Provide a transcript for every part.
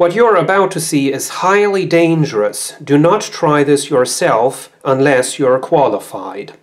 What you're about to see is highly dangerous. Do not try this yourself unless you're qualified.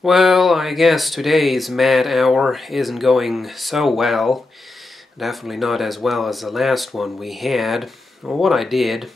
Well, I guess today's mad hour isn't going so well. Definitely not as well as the last one we had. Well, what I did,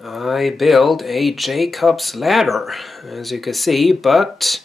I built a Jacob's ladder, as you can see, but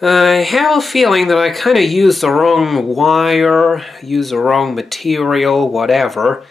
I have a feeling that I kind of used the wrong wire, used the wrong material, whatever.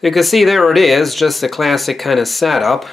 You can see there it is, just the classic kind of setup.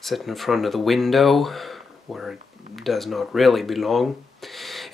Sitting in front of the window, where it does not really belong.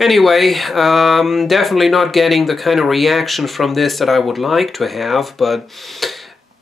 Anyway, um, definitely not getting the kind of reaction from this that I would like to have, but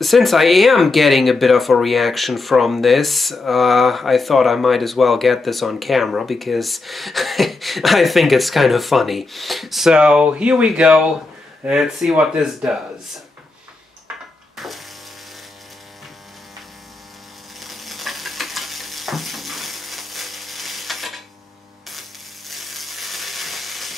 since I am getting a bit of a reaction from this, uh, I thought I might as well get this on camera because I think it's kind of funny. So here we go. Let's see what this does.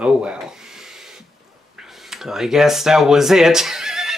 Oh well. I guess that was it.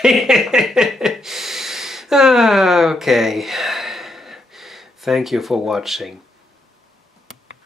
okay. Thank you for watching.